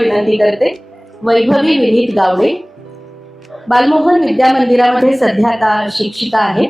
विनंती करते. वैभवी विनीत गावडे. बालमोहन विद्या मंदिरामध्ये सध्या आता शिक्षिका आहे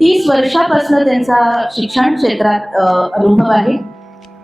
तीस वर्षापासून त्यांचा शिक्षण क्षेत्रात अनुभव आहे.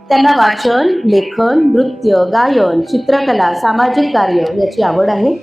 त्यांना वाचन लेखन नृत्य गायन चित्रकला सामाजिक कार्य याची आवड आहे.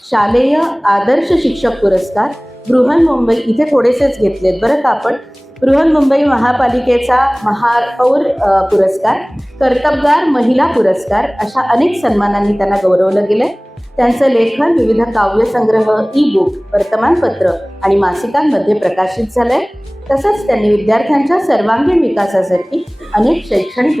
शालेय आदर्श शिक्षक पुरस्कार बृहन मुंबई इथे थोडेसेच घेतलेत. बरं का आपण? बृहन मुंबई महापालिकेचा महापौर पुरस्कार कर्तबगार महिला पुरस्कार अशा अनेक सन्मानांनी त्यांना गौरवलं गेलंय. त्यांचं लेखन विविध काव्यसंग्रह ई बुक वर्तमानपत्र आणि मासिकांमध्ये प्रकाशित झालंय. तसंच त्यांनी विद्यार्थ्यांच्या सर्वांगीण विकासासाठी अनेक शैक्षणिक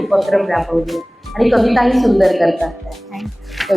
उपक्रम राबवले आणि कविताही सुंदर करतात.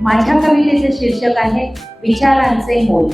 माझ्या कवितेचे शीर्षक आहे विचारांचे मोल.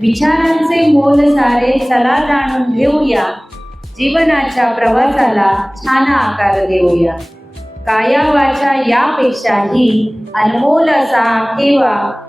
विचारांचे मोल सारे चला जाणून घेऊया. जीवनाच्या प्रवासाला छान आकार देऊया. काया वाचा यापेक्षाही अनमोल असा ठेवा.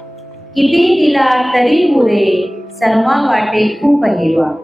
किती दिला तरी पुरे सर्वा वाटे खूप हेवा.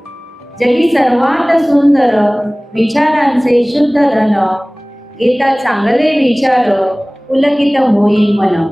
जगी सर्वात सुंदर विचारांचे शुद्ध धन. घेता चांगले विचार पुलकित होईल मन.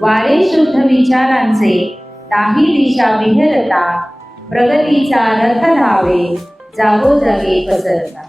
वारे शुद्ध विचारांचे ताही दिशा विहरता प्रगतीचा रथ धावे जागोजागी पसरता.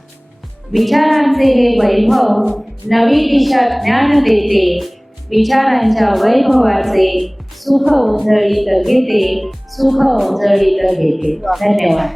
विचारांचे हे वैभव नवी दिशा ज्ञान देते. विचारांच्या वैभवाचे सुख उजळीत घेते सुख उजळीत घेते. धन्यवाद.